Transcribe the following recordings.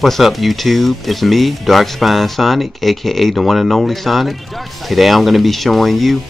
What's up YouTube? It's me, Darkspine Sonic, aka the one and only Sonic. Today I'm going to be showing you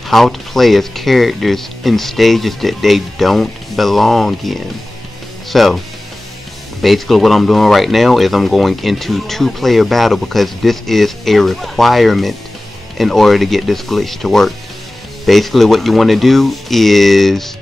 how to play as characters in stages that they don't belong in. So, basically what I'm doing right now is I'm going into two player battle because this is a requirement in order to get this glitch to work. Basically what you want to do is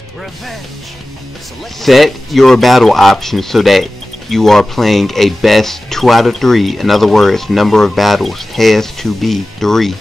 set your battle options so that you are playing a best 2 out of 3. In other words, number of battles has to be 3.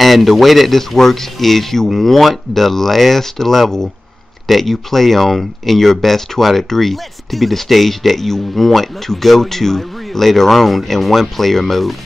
And the way that this works is you want the last level that you play on in your best 2 out of 3 to be the stage that you want to go to later on in one player mode.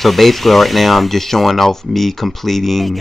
So basically right now I'm just showing off me completing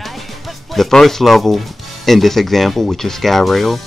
the first level in this example which is Skyrail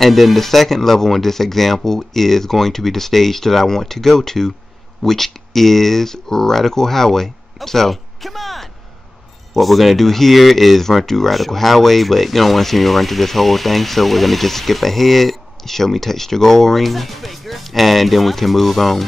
and then the second level in this example is going to be the stage that I want to go to, which is Radical Highway. So, what we're going to do here is run through Radical Highway, but you don't want to see me run through this whole thing, so we're going to just skip ahead, show me touch the gold ring, and then we can move on.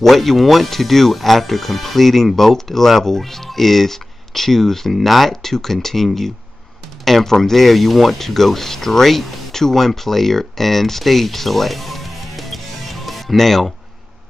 What you want to do after completing both levels is choose not to continue. And from there you want to go straight to one player and stage select. Now,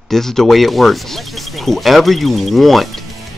this is the way it works. Whoever you want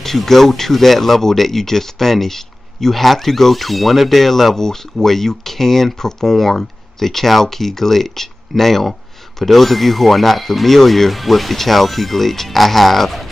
to go to that level that you just finished, you have to go to one of their levels where you can perform the chao key glitch. Now, for those of you who are not familiar with the chao key glitch, I have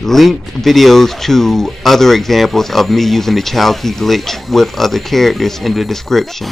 linked videos to other examples of me using the chao key glitch with other characters in the description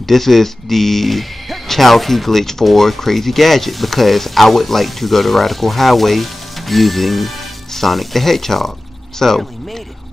this is the chao key glitch for Crazy Gadget because I would like to go to Radical Highway using Sonic the Hedgehog. So,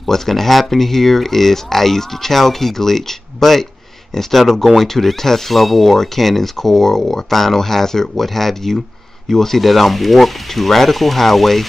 what's going to happen here is I use the chao key glitch, but instead of going to the test level or Cannon's Core or Final Hazard, what have you, you will see that I'm warped to Radical Highway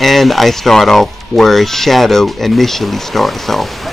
and I start off where Shadow initially starts off.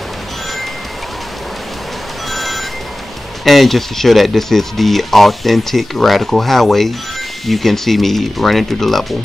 And just to show that this is the authentic Radical Highway, you can see me running through the level.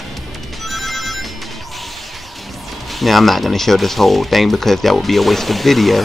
Now I'm not going to show this whole thing because that would be a waste of video.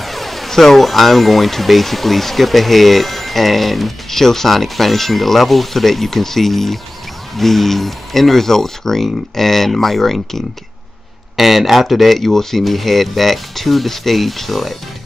So I'm going to basically skip ahead and show Sonic finishing the level so that you can see the end result screen and my ranking. And after that you will see me head back to the stage select.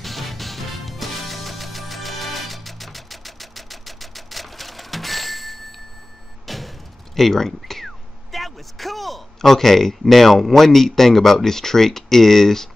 A rank. That was cool. Okay, now one neat thing about this trick is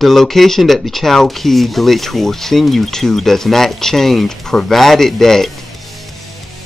the location that the chao key glitch will send you to does not change provided that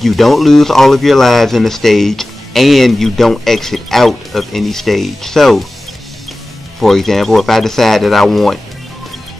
you don't lose all of your lives in the stage and you don't exit out of any stage. So, for example, if I decide that I want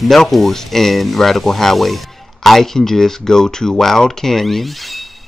Knuckles in Radical Highway, I can just go to Wild Canyon,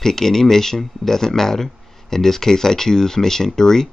pick any mission, doesn't matter, in this case I choose mission 3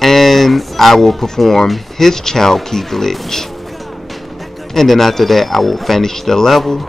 and I will perform his chao key glitch and then after that I will finish the level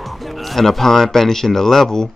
and upon finishing the level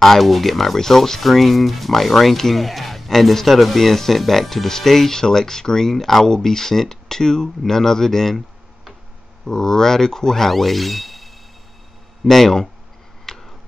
I will get my results screen, my ranking and instead of being sent back to the stage select screen I will be sent to none other than Radical Highway. Now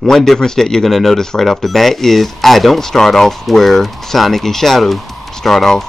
one difference that you're going to notice right off the bat is I don't start off where Sonic and Shadow start off.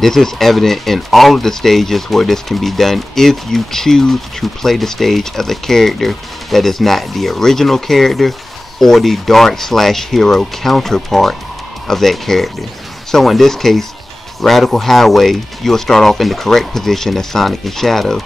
This is evident in all of the stages where this can be done if you choose to play the stage as a character that is not the original character or the dark slash hero counterpart of that character. So in this case, Radical Highway, you'll start off in the correct position as Sonic and Shadow.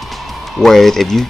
Whereas if you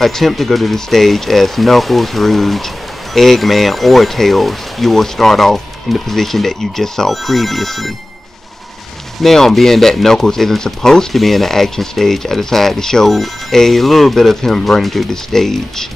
attempt to go to the stage as Knuckles, Rouge, Eggman, or Tails, you will start off in the position that you just saw previously. Now, being that Knuckles isn't supposed to be in the action stage, I decided to show a little bit of him running through the stage.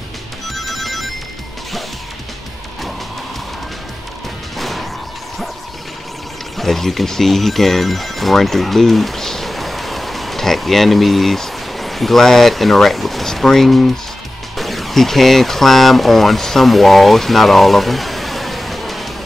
As you can see, he can run through loops, attack the enemies, glide, interact with the springs. He can climb on some walls, not all of them.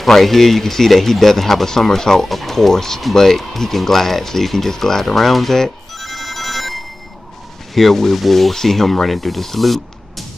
Right here you can see that he doesn't have a somersault of course but he can glide so you can just glide around that. Here we will see him running through this loop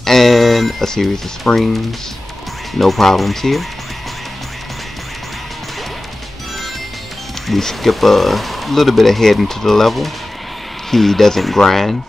and a series of springs. No problems here. We skip a little bit ahead into the level. He doesn't grind.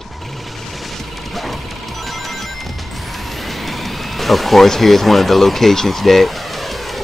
Of course, here's one of the locations that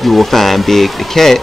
you will find Big the Cat.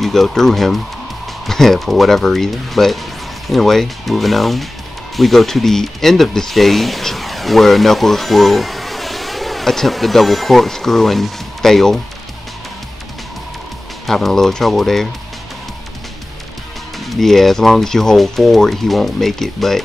You go through him for whatever reason. But anyway, moving on. We go to the end of the stage where Knuckles will attempt the double corkscrew and fail. Having a little trouble there. Yeah, as long as you hold forward, he won't make it, but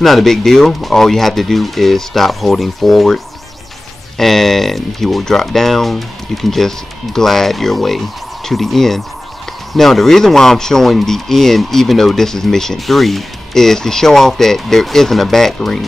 not a big deal. All you have to do is stop holding forward and he will drop down. You can just glide your way to the end. Now the reason why I'm showing the end even though this is mission 3 is to show off that there isn't a back ring.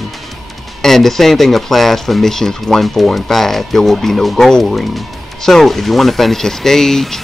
And the same thing applies for missions 1, 4, and 5 there will be no gold ring. So if you want to finish a stage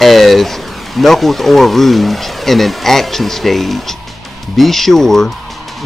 as Knuckles or Rouge in an action stage be sure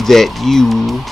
that you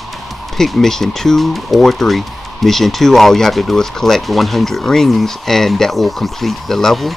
pick mission 2 or 3 Mission 2, all you have to do is collect 100 rings and that will complete the level.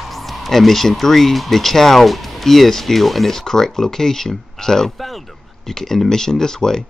And Mission 3, the chao is still in its correct location. So, you can end the mission this way.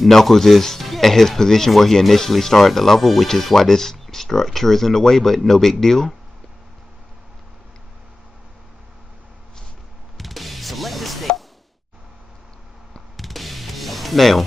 Knuckles is at his position where he initially started the level, which is why this structure is in the way, but no big deal. Now,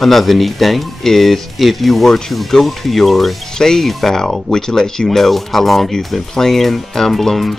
Another neat thing is if you were to go to your save file, which lets you know how long you've been playing, emblems,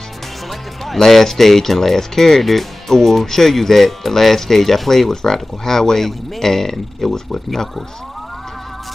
last stage and last character, it will show you that the last stage I played was Radical Highway and it was with Knuckles.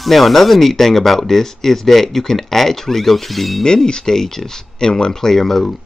Now another neat thing about this is that you can actually go to the mini stages in one player mode.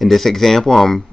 In this example I'm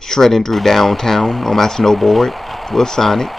shredding through downtown on my snowboard with Sonic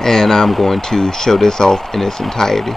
and I'm going to show this off in its entirety.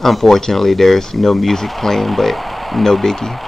Unfortunately there's no music playing but no biggie.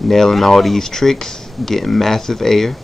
Nailing all these tricks, getting massive air.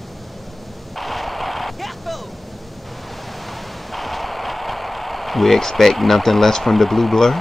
We expect nothing less from the blue blur.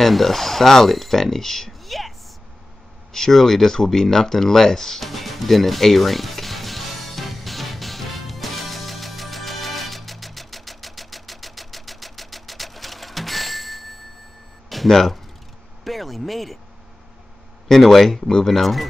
And a solid finish. Yes! Surely this will be nothing less than an A rank. No. Barely made it. Anyway, moving on.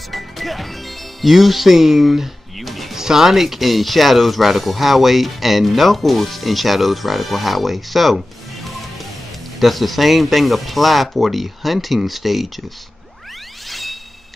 You've seen Sonic in Shadows Radical Highway and Knuckles in Shadows Radical Highway. So, does the same thing apply for the hunting stages?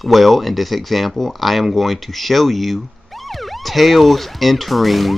Well, in this example, I am going to show you Tails entering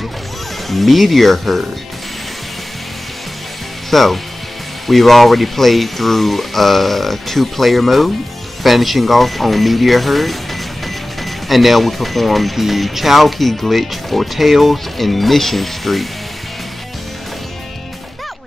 Meteor Herd. So, we've already played through uh, two-player mode, finishing off on Meteor Herd. And now we perform the Chao Key glitch for Tails in Mission Street.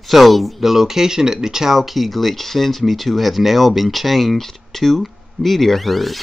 So the location that the chao key glitch sends me to has now been changed to Meteor Herd.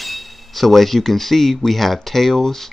So as you can see, we have Tails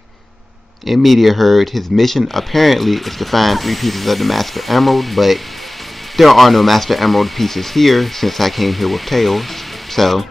in Meteor Herd. His mission apparently is to find three pieces of the Master Emerald, but there are no Master Emerald pieces here since I came here with Tails. So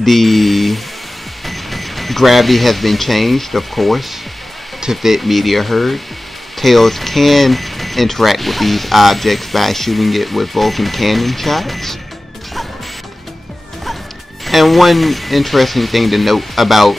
the gravity has been changed, of course, to fit Meteor Herd. Tails can interact with these objects by shooting it with Vulcan cannon shots. And one interesting thing to note about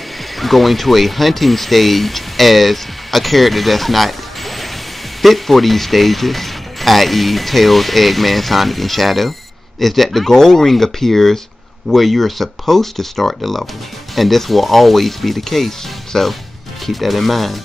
going to a hunting stage as a character that's not fit for these stages, i.e. Tails, Eggman, Sonic, and Shadow, is that the gold ring appears where you're supposed to start the level. And this will always be the case, so keep that in mind.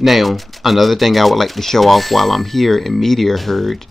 Now, another thing I would like to show off while I'm here in Meteor Herd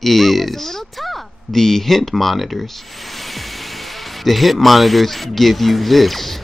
is the hint monitors. The hint monitors give you this,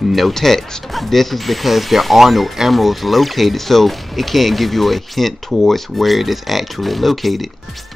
no text. This is because there are no emeralds located so it can't give you a hint towards where it is actually located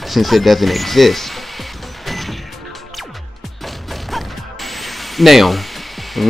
since it doesn't exist. Now,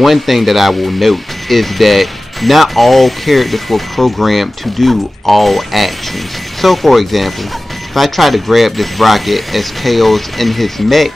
one thing that I will note is that not all characters were programmed to do all actions. So for example, if I try to grab this rocket as Tails in his mech,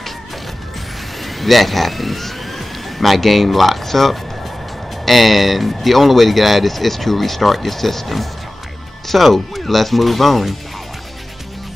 that happens. My game locks up, and the only way to get out of this is to restart your system. So, let's move on.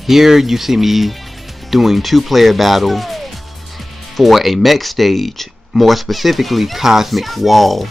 Here you see me doing two player battle for a mech stage, more specifically Cosmic Wall.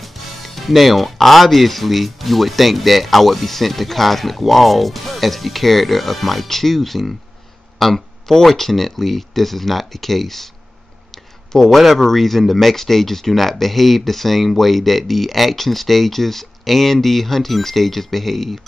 Now, obviously, you would think that I would be sent to Cosmic Wall as the character of my choosing. Unfortunately, this is not the case. For whatever reason, the mech stages do not behave the same way that the action stages and the hunting stages behave.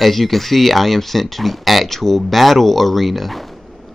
As you can see, I am sent to the actual battle arena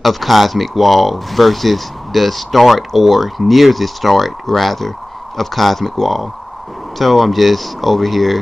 of Cosmic Wall versus the start or near the start rather of Cosmic Wall. So I'm just over here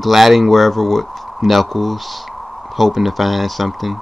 gliding wherever with Knuckles, hoping to find something.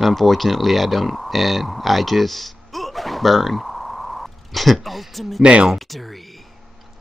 Unfortunately, I don't, and I just burn. now,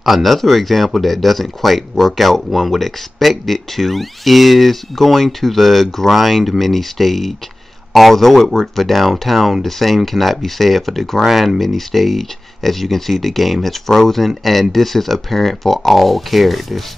another example that doesn't quite work out one would expect it to is going to the grind mini stage. Although it worked for downtown, the same cannot be said for the grind mini stage. As you can see, the game has frozen, and this is apparent for all characters.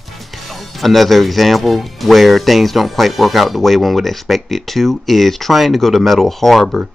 Another example where things don't quite work out the way one would expect it to is trying to go to Metal Harbor.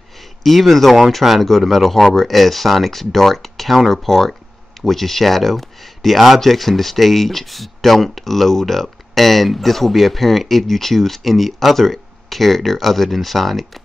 Even though I'm trying to go to Metal Harbor as Sonic's dark counterpart, which is Shadow, the objects in the stage don't load up. And this will be apparent if you choose any other character other than Sonic.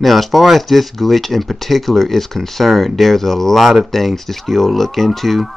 Now, as far as this glitch in particular is concerned, there's a lot of things to still look into.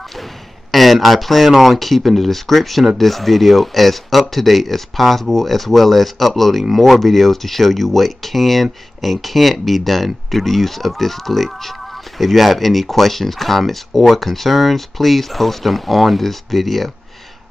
And I plan on keeping the description of this video as up to date as possible, as well as uploading more videos to show you what can and can't be done through the use of this glitch. If you have any questions, comments, or concerns, please post them on this video.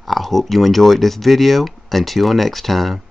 I hope you enjoyed this video. Until next time.